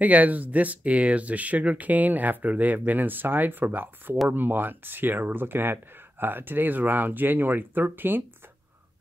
Hey guys, this is the sugar cane after they have been inside for about four months here. We're looking at, uh, today is around January 13th,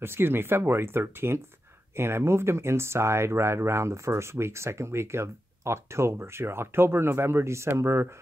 excuse me, February 13th, and I moved them inside right around the first week, second week of October. So you're October, November, December,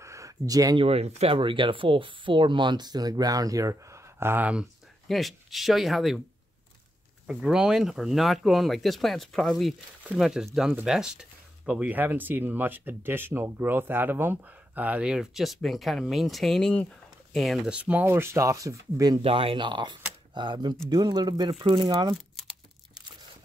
January, and February. You got a full four months in the ground here. Um, I'm going to show you how they are growing or not growing. Like this plant's probably pretty much has done the best but we haven't seen much additional growth out of them. Uh, they've just been kind of maintaining, and the smaller stalks have been dying off. Uh, I've been doing a little bit of pruning on them,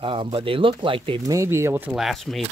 um, but they look like they may be able to last me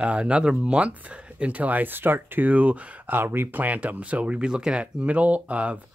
uh, another month until I start to uh, replant them. So we'll be looking at middle of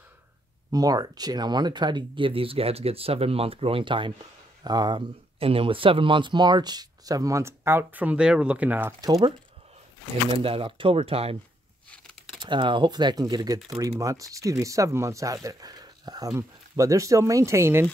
March, and I want to try to give these guys a good seven month growing time. Um, and then with seven months March, seven months out from there, we're looking at October. And then that October time, uh, hopefully I can get a good three months, excuse me, seven months out there. Um, but they're still maintaining.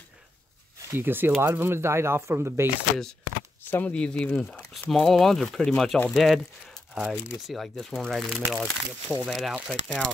You can see a lot of them have died off from the bases. Some of these even smaller ones are pretty much all dead. Uh, you can see like this one right in the middle. I can pull that out right now.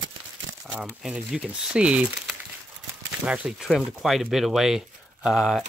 Um, and as you can see, I've actually trimmed quite a bit away uh,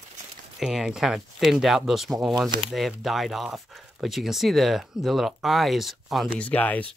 and kind of thinned out those smaller ones that they have died off. But you can see the, the little eyes on these guys,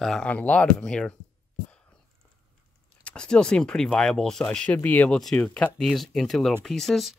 uh, on a lot of them here. Still seem pretty viable, so I should be able to cut these into little pieces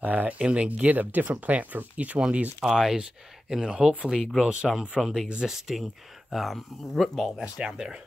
uh, and then get a different plant from each one of these eyes and then hopefully grow some from the existing um, root ball that's down there.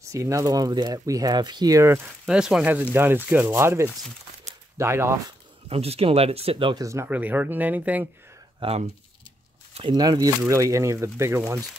See another one that we have here. Now, this one hasn't done as good. A lot of it's died off I'm just going to let it sit though because it's not really hurting anything. Um, and none of these are really any of the bigger ones.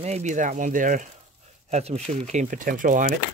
Maybe that one there has some sugarcane potential on it.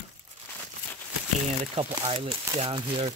And a couple eyelets down here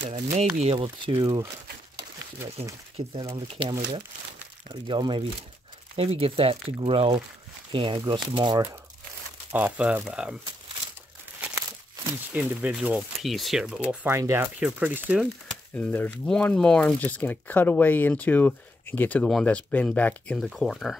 that I may be able to, see if I can get that on the camera there. There we go, maybe, maybe get that to grow and grow some more off of um, each individual piece here, but we'll find out here pretty soon. And there's one more I'm just going to cut away into and get to the one that's been back in the corner.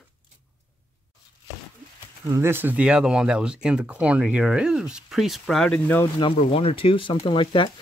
And this is the other one that was in the corner here. It was pre-sprouted nodes number one or two, something like that.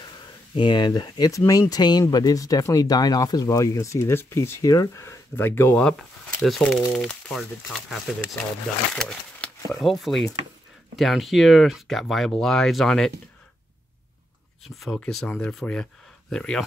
And it's maintained, but it's definitely dying off as well. You can see this piece here. If I go up, this whole part of the top half of it's all done for. But hopefully down here, got viable eyes on it. Some focus on there for you. There we go.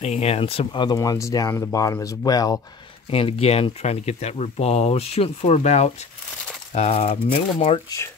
And some other ones down at the bottom as well. And again, trying to get that root ball. shooting for about uh, middle of March.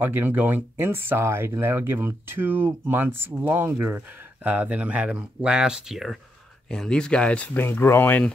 I'll get them going inside, and that'll give them two months longer uh, than I had them last year. And these guys have been growing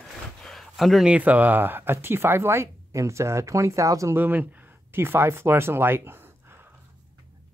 underneath a, a T5 light it's a 20,000 lumen T5 fluorescent light.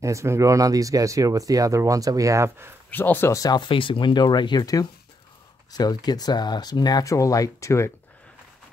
And it's been growing on these guys here with the other ones that we have. There's also a south-facing window right here too. So it gets uh, some natural light to it,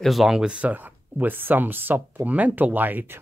as long with, uh, with some supplemental light.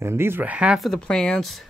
And these were half of the plants.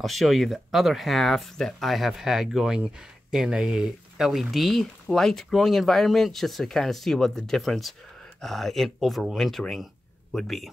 I'll show you the other half that I have had going in a LED light growing environment, just to kind of see what the difference uh, in overwintering would be.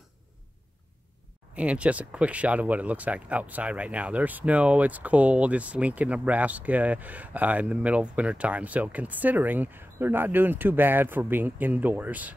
And just a quick shot of what it looks like outside right now. There's snow, it's cold, it's Lincoln, Nebraska uh, in the middle of winter time. So considering they're not doing too bad for being indoors.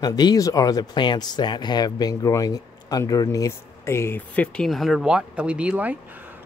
Now these are the plants that have been growing underneath a 1500 watt LED light.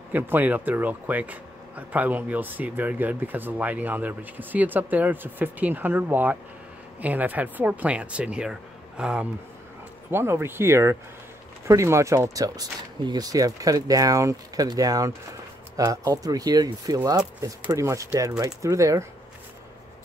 I'm going to point it up there real quick. I probably won't be able to see it very good because of the lighting on there, but you can see it's up there. It's a 1500 watt and I've had four plants in here. Um, one over here, pretty much all toast. You can see I've cut it down, cut it down. Uh, all through here, you feel up, it's pretty much dead right through there.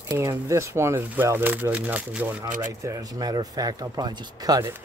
And this one as well, there's really nothing going on right there. As a matter of fact, I'll probably just cut it.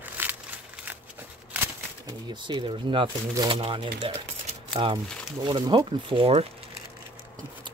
And you can see there's nothing going on in there. Um, but what I'm hoping for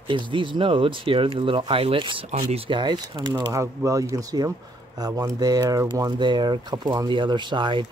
is these nodes here, the little eyelets on these guys. I don't know how well you can see them uh, one there, one there, a couple on the other side.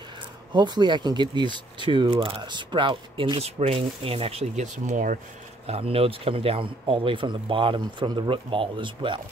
Hopefully I can get these to uh, sprout in the spring and actually get some more um, nodes coming down all the way from the bottom from the root ball as well.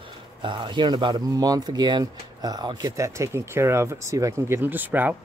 Uh, here in about a month again, uh, I'll get that taken care of, see if I can get them to sprout.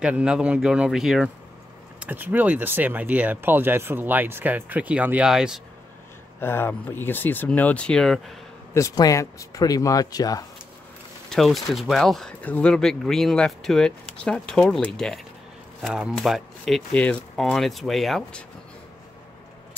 Got another one going over here. It's really the same idea. I apologize for the light. It's kind of tricky on the eyes. Um, but you can see some nodes here. This plant is pretty much uh, toast as well. A little bit green left to it. It's not totally dead, um, but it is on its way out.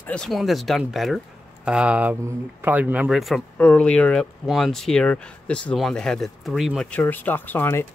This one that's done better. Um, probably remember it from earlier ones here. This is the one that had the three mature stalks on it.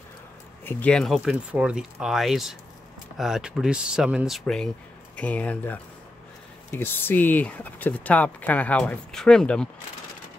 Again, hoping for the eyes uh, to produce some in the spring. And uh, you can see up to the top kind of how I've trimmed them.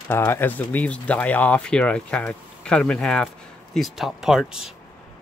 Uh, as the leaves die off here, I kind of cut them in half. These top parts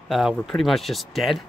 uh, were pretty much just dead.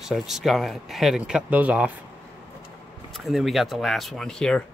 So I just gone ahead and cut those off. And then we got the last one here.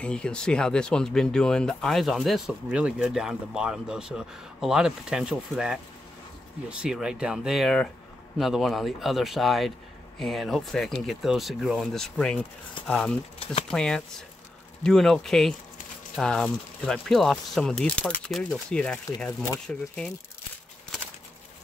And you can see how this one's been doing. The eyes on this look really good down at the bottom though. So a lot of potential for that. You'll see it right down there. Another one on the other side. And hopefully I can get those to grow in the spring. Um, this plant's doing okay. Um, if I peel off some of these parts here, you'll see it actually has more sugar cane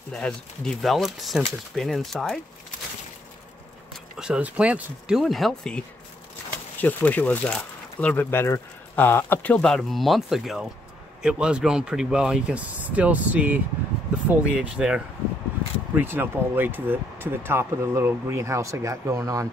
that has developed since it's been inside. So this plant's doing healthy. Just wish it was uh, a little bit better. Uh, up till about a month ago, it was growing pretty well. You can still see the foliage there reaching up all the way to the to the top of the little greenhouse I got going on.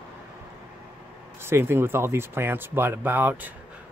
Same thing with all these plants, but about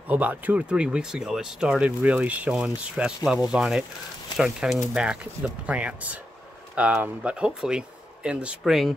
oh, about two or three weeks ago, it started really showing stress levels on it. Started cutting back the plants. Um, but hopefully in the spring,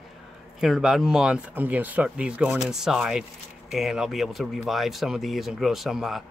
here in about a month, I'm going to start these going inside and I'll be able to revive some of these and grow some uh,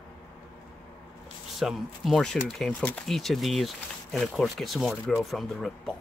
some more sugar cane from each of these and of course get some more to grow from the root ball.